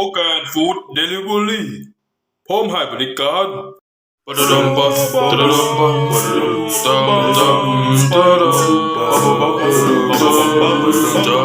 โอแกนฟู้ดเดลิเวอรี่พร้อมให้บริการปะดะดมปะปะดะดมปะปะดะดมตามตามตะดมปะปะปะปะดะดมปะปะดะ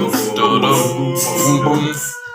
ดมตะดมปุ้มปุ้ม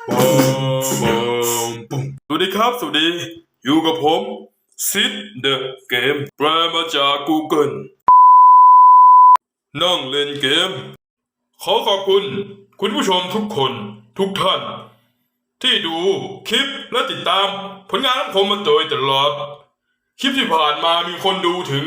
ปุ้มปุ้มสวัสดีครับ สวัสดี อยู่กับผมซิดเดอะเกมแปลมาจาก Google นั่งเล่นเกม ขอขอบคุณ คุณผู้ชมทุกคนทุกท่าน ที่ดูคลิปและติดตามผลงานของผมมาโดยตลอด คลิปที่ผ่านมามีคนดูถึง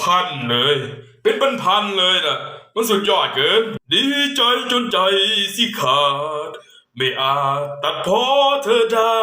พันเลย เป็นพันพันเลยนะมันสุดยอดเกิน ดีใจจนใจสิขาด ไม่อาจตัดพ้อเธอได้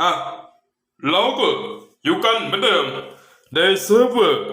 อะเราก็อยู่กันเหมือนเดิมในเซิร์ฟเวอร์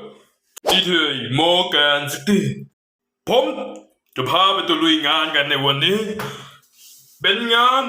GTA Morgan City ผมจะพาไปตะลุยงานกันในวันนี้ เป็นงาน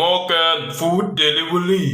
Morgan Food Delivery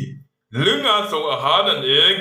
หรืองานส่งอาหารนั่นเอง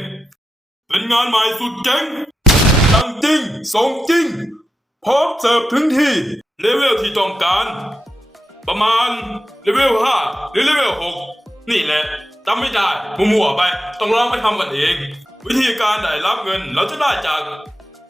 เป็นงานใหม่สุดเจ๋งตั้งจริงส่งจริง พร้อมเสิร์ฟถึงที่เลเวลที่ต้องการ ประมาณเลเวล5หรือเลเวล6นี่แหละจำไม่ได้มั่วๆไป ต้องลองไปทำกันเอง วิธีการได้รับเงินเราจะได้จาก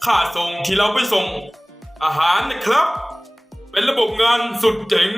ค่าส่งที่เราไปส่งอาหารนะครับ เป็นระบบงานสุดเจ๋ง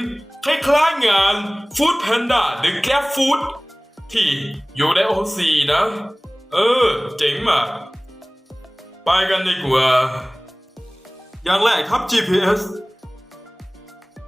คล้ายๆงาน Food Panda หรือ Grab Food ที่อยู่ในโอซีนะ เออ เจ๋งมาก ไปกันดีกว่า อย่างแรกทับ GPS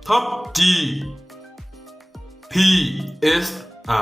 ทับ G P S อ่า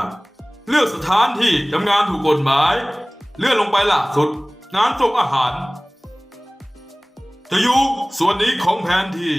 เลือกสถานที่ทำงานถูกกฎหมาย เลื่อนลงไปล่าสุดงานส่งอาหาร จะอยู่ส่วนนี้ของแผนที่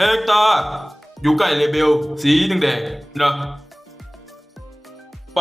เฮกตาอยู่ใกล้เลเบล สีแดงๆนะ ไป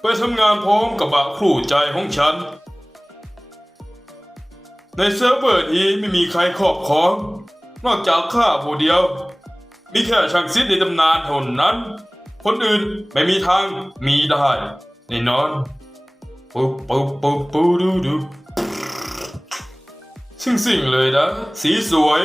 ไปทำงานพร้อมกับบะครู่ใจของฉัน ในเซิร์ฟเวอร์นี้ไม่มีใครครอบครอง นอกจากข้าผู้เดียว มีแค่ช่างซิดในตำนานเท่านั้น คนอื่นไม่มีทางมีได้แน่นอนปุ๊บปุ๊บปุ๊บปุ๊บดูดูสิ่งสิ่งๆเลยนะ สีสวย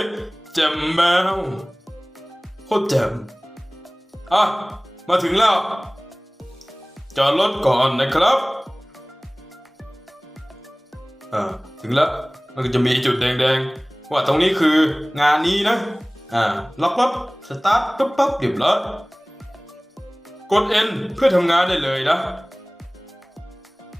แจ่มแมวโคตรแจ่มอะ มาถึงแล้ว จอดรถก่อนนะครับ อ่า ถึงแล้ว มันก็จะมีจุดแดงๆ ว่าตรงนี้คืองานนี้นะ อ่า ล็อกรถสตาร์ทปุ๊บปุ๊บเรียบร้อยกด N เพื่อทำงานได้เลยนะ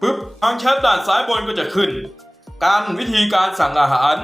ปึ๊บทางแชทด้านซ้ายบนก็จะขึ้น การวิธีการสั่งอาหาร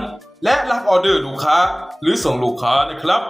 และรับออเดอร์ลูกค้า หรือส่งลูกค้านะครับ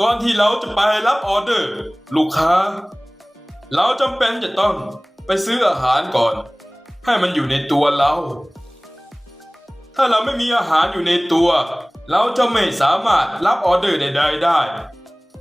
ก่อนที่เราจะไปรับออเดอร์ ลูกค้า เราจำเป็นจะต้องไปซื้ออาหารก่อน ให้มันอยู่ในตัวเรา ถ้าเราไม่มีอาหารอยู่ในตัว เราจะไม่สามารถรับออเดอร์ใดๆได้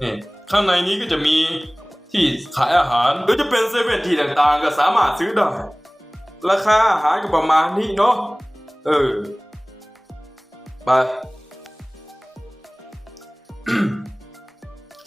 นี่ข้างในนี้ก็จะมีที่ขายอาหารหรือจะเป็นเซเว่นที่ต่างๆ ก็สามารถซื้อได้ ราคาอาหารก็ประมาณนี้เนาะเออ ไป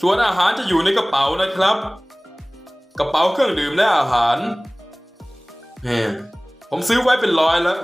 ส่วนอาหารจะอยู่ในกระเป๋านะครับ กระเป๋าเครื่องดื่มและอาหารแหมผมซื้อไว้เป็นร้อยแล้ว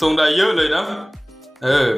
ส่งได้เยอะเลยนะ เออ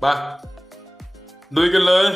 ไปดูกันเลย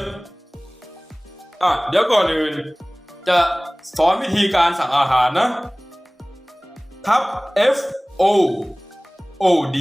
อะ เดี๋ยวก่อนอื่น จะสอนวิธีการสั่งอาหารนะ ทับ F O O D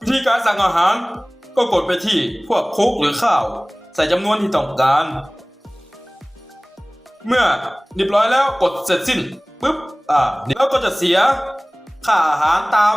วิธีการสั่งอาหารก็กดไปที่พวกคุกหรือข้าว ส่จำนวนที่ต้องการ เมื่อเรียบร้อยแล้วกดเสร็จสิ้นปุ๊บอ่าแล้วก็จะเสียค่าอาหารตาม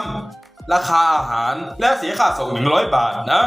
ราคาอาหารและเสียค่าส่ง100 บาทนะ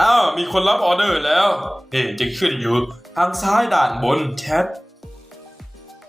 อ้าวมีคนรับออเดอร์แล้วนี่จะขึ้นอยู่ทางซ้ายด่านบนแชท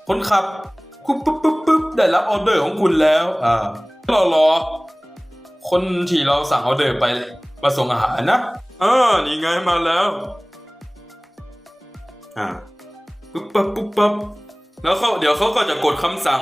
คนขับคุณปุ๊บปุ๊บปุ๊บได้รับออเดอร์ของคุณแล้วอ่ารารอคนที่เราสั่งออเดอร์ไปมาส่งอาหารนะ อ่านี่ไงมาแล้ว อ่าปุ๊บปั๊บปุ๊บปั๊บแล้วเขาเดี๋ยวเขาก็จะกดคำสั่ง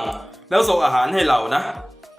แล้วส่งอาหารให้เรานะ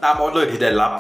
ตามออเดอร์ที่ได้รับ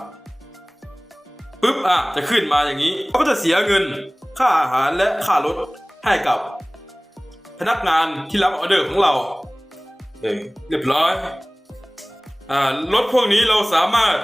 ปุ๊บอะจะขึ้นมาอย่างนี้เขาก็จะเสียเงิน ค่าอาหารและค่ารถให้กับ พนักงานที่รับออเดอร์ของเราเออเรียบร้อยอ่ารถพวกนี้เราสามารถ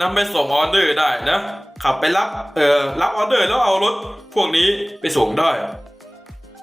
นำไปส่งออเดอร์ได้นะ ขับไปรับเอ่อรับออเดอร์แล้วเอารถพวกนี้ไปส่งได้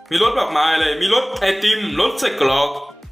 มีรถแบบมาเลย มีรถไอติมรถใส่กรอก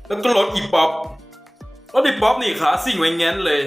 แล้วก็รถอีป๊อปรถอีป๊อปนี่ขาซิ่งไว้แง้นเลย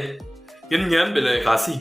เง้นเง้นไปเลยขาซิ่ง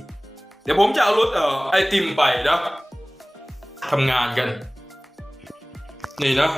เดี๋ยวผมจะเอารถเอ่อไอติมไปนะทำงานกัน นี่นะ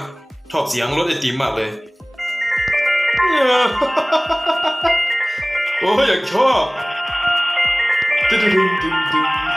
ชอบเสียงรถไอติมมากเลยโอ้ยอยากชอบตึ้งตึ้งตึ้งตึ้งไอ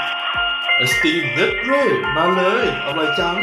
สตีมเน็ตเลยมาเลยอร่อยจัง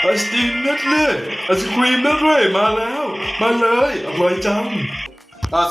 ไอสตีมเน็ตเลยไอศครีมเน็ตเลยมาแล้ว มาเลยอร่อยจัง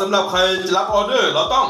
สำหรับใครจะรับออเดอร์เราต้อง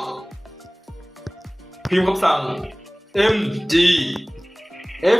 พิมพ์คำสั่ง M G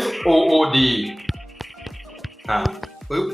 F O O D อ่าปึ๊บ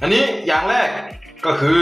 อันนี้อย่างแรกก็คือ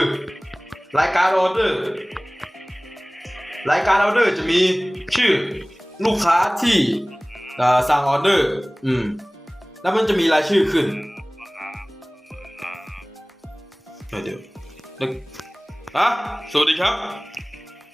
รายการออเดอร์รายการออเดอร์จะมีชื่อลูกค้าที่สั่งออเดอร์อืมแล้วมันจะมีรายชื่อขึ้นเดี๋ยวอะสวัสดีครับ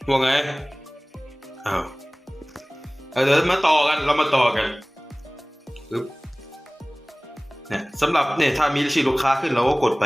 ว่าไงอ้าวเออเดี๋ยวมาต่อกันเรามาต่อกันปึ๊บ เนี่ยสำหรับเนี่ยถ้ามีชื่อลูกค้าขึ้นเราก็กดไป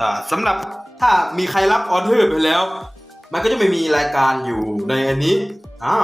อ่าสำหรับถ้ามีใครรับออเดอร์ไปแล้ว มันก็จะไม่มีรายการอยู่ในอันนี้อ่า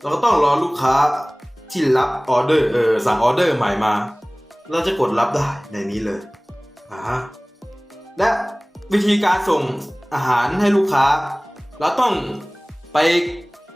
เราก็ต้องรอลูกค้าที่รับออเดอร์เออสั่งออเดอร์ใหม่มา เราจะกดรับได้ในนี้เลยอ่าและวิธีการส่งอาหารให้ลูกค้า เราต้องไป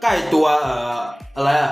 ใกล้ตัวอออะไรอะ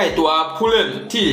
ใกล้ตัวผู้เล่นที่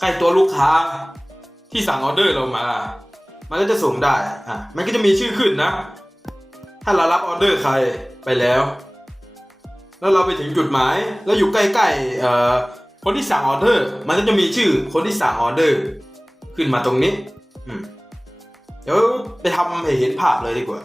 ใกล้ตัวลูกค้าที่สั่งออเดอร์เรามา มันก็จะส่งได้อะมันก็จะมีชื่อขึ้นนะ ถ้าเรารับออเดอร์ใครไปแล้ว แล้วเราไปถึงจุดหมาย แล้วอยู่ใกล้ๆเอ่อคนที่สั่งออเดอร์ มันก็จะมีชื่อคนที่สั่งออเดอร์ ขึ้นมาตรงนี้อืมเดี๋ยวไปทำให้เห็นภาพเลยดีกว่า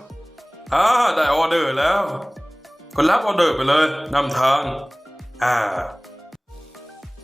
อ่าได้ออเดอร์แล้ว ก็รับออเดอร์ไปเลยนำทาง อ่า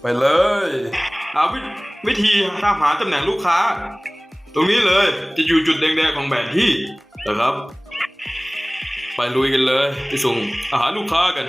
ไปเลยเอาวิวิธีตามหาตำแหน่งลูกค้า ตรงนี้เลยจะอยู่จุดแดงๆของแผนที่นะครับ ไปลุยกันเลยไปส่งอาหารลูกค้ากัน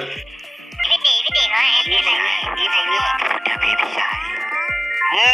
พี่ตีพี่ตีน้อยเอ็พี่ตีพี่ตีเดี๋ยวพี่พี่ชายเย้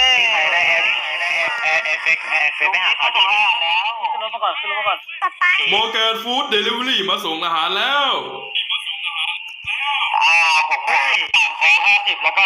ได้เอฟได้เอฟเอฟเอฟเอฟเอฟไปหาเขาที่นี่แล้วขึ้นรถมาก่อนขึ้นรถมาก่อนป๊าป๊าโมแกนฟู้ดเดลิเวอรี่มาส่งอาหารแล้ว ผมได้สั่งโค้กห้าสิบแล้วก็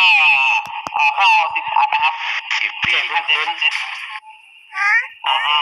อ่าข้าวสิบอันนะครับสิบเจ็ดพันเจ็ดอ่าอ่า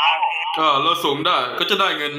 ก็เราส่งได้ก็จะได้เงิน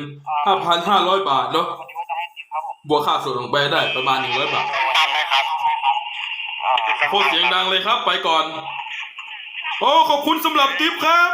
5,500 บาทเนาะวันนี้ว่าจะให้ติปครับผมบวกค่าส่งลงไปได้ประมาณ 100 บาทตามเลยครับโคตรเสียงดังเลยครับ ไปก่อน โอ้ขอบคุณสำหรับทิปครับ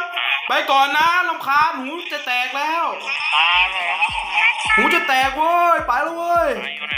ไปก่อนนะลำคาญหูจะแตกแล้ว ตามเลยครับผม หูจะแตกเว้ย ไปแล้วเว้ยอะไร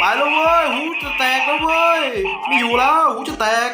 ไปแล้วเว้ยหูจะแตกแล้วเว้ยไม่อยู่แล้ว หูจะแตก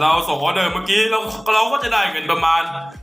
เราส่งออเดอร์เมื่อกี้เราเราก็จะได้เงินประมาณ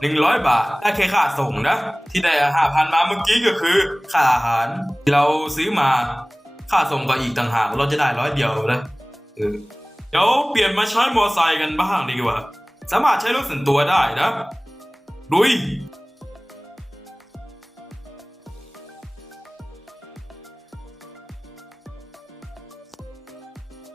100 บาท ได้แค่ค่าส่งนะ ที่ได้ห้าพันมาเมื่อกี้ก็คือค่าอาหารที่เราซื้อมาค่าส่งก็อีกต่างหากเราจะได้ร้อยเดียวนะเออเดี๋ยวเปลี่ยนมาใช้มอไซค์กันบ้างดีกว่า สามารถใช้รถส่วนตัวได้นะดุย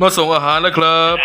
มาส่งอาหารแล้วครับ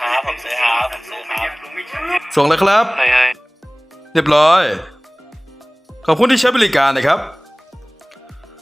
ครับผมซื้อครับผมซื้อครับส่งแล้วครับเฮ้ยเฮ้ยเรียบร้อย ขอบคุณที่ใช้บริการนะครับ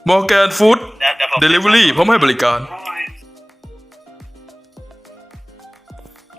มอร์แกนฟู้ดเดี๋ยวเดี๋ยวผมเดลิเวอรี่พร้อมให้บริการ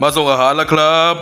มาส่งอาหารแล้วครับ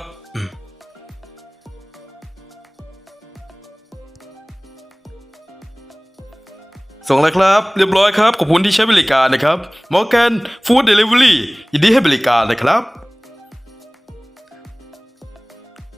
ส่งแล้วครับ เรียบร้อยครับ ขอบคุณที่ใช้บริการนะครับมอร์แกนฟู้ดเดลิเวอรี่ยินดีให้บริการนะครับ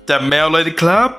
แจ่มแมวเลยครับ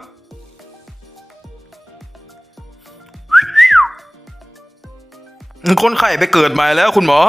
คนไข้ไปเกิดใหม่แล้วคุณหมอ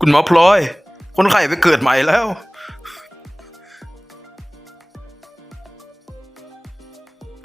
คุณหมอพลอย คนไข้ไปเกิดใหม่แล้ว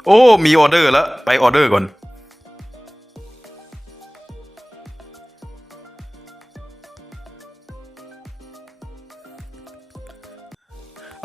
โอ้ มีออเดอร์แล้ว ไปออเดอร์ก่อน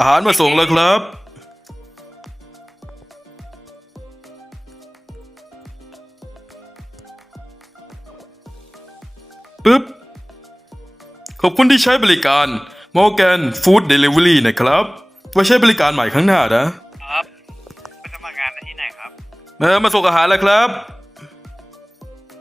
อาหารมาส่งแล้วครับ ปึ๊บ ขอบคุณที่ใช้บริการ Morgan Food Delivery นะครับ ไว้ใช้บริการใหม่ครั้งหน้านะครับไปสมัครงานได้ที่ไหนครับเออมาส่งอาหารแล้วครับ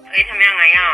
เฮ้ยทำยังไงอะ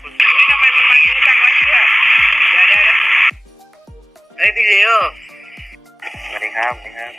เฮ้ยทำไมมันมาเยอะจังวะเนี่ยเดี๋ยวเดี๋ยวเดี๋ยวเฮ้ยพี่เลี้ยวสวัสดี ครับสวัสดีครับ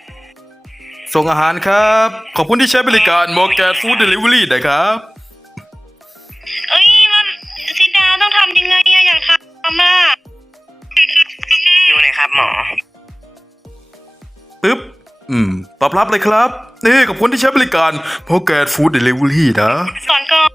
ส่งอาหารครับ ขอบคุณที่ใช้บริการ Morgan Food Delivery นะครับ เอ้ยมันซิดาต้องทำยังไงอะอยากทำอะอยู่ไหนครับหมอปึ๊บ อืม ตอบรับเลยครับ นี่ขอบคุณที่ใช้บริการ Morgan Food Delivery นะ สอนก่อน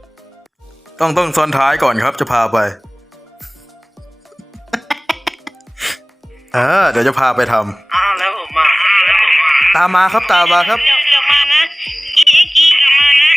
ต้องต้องซ้อนท้ายก่อนครับ จะพาไปเออเดี๋ยวจะพาไปทอ้า ตามมาครับตามมาครับ เดี๋ยวเดี๋ยวมานะอีเอ็กอีเดี๋ยวมานะ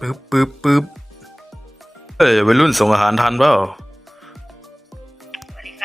ปึ๊บปึ๊บปึ๊บเอ้ยวัยรุ่นส่งอาหารทันเปล่า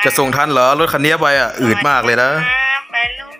จะส่งทันเหรอรถคันนี้ไปอะอืดมากเลยนะ ไปลูก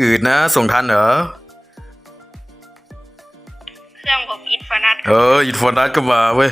อืดนะ ส่งทันเหรอ เครื่องผมอินฟานัทเอออินฟอนัสก็มาเว้ย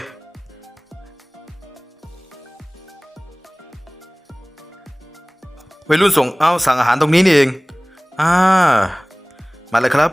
วัยรุ่นส่งเอ้าสั่งอาหารตรงนี้นี่เอง อ่า มาเลยครับ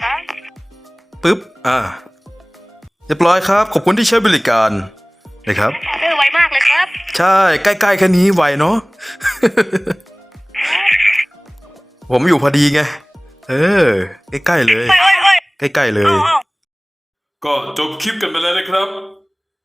ครับ ปึ๊บ อ่า เรียบร้อยครับ ขอบคุณที่ใช้บริการ นะครับเออไวมากเลยครับ ใช่ ใกล้ๆแค่นี้ไวเนาะ ผมอยู่พอดีไง เออ ใกล้ๆเลยโอ้ยโอ้ยโอ้ยใกล้ๆเลยเอาเอาก็จบคลิปกันไปแล้วนะครับ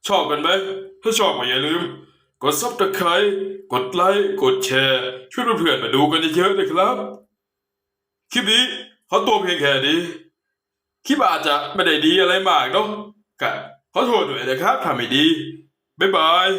ชอบกันไหม ถ้าชอบก็อย่าลืม กดซับสไครต์กดไลค์ กดแชร์ ช่วยเพื่อนๆมาดูกันเยอะๆนะครับ คลิปนี้ขอตัวเพียงแค่นี้ คลิปอาจจะไม่ได้ดีอะไรมากเนาะก็ขอโทษด้วยนะครับทำไม่ดี บ๊ายบาย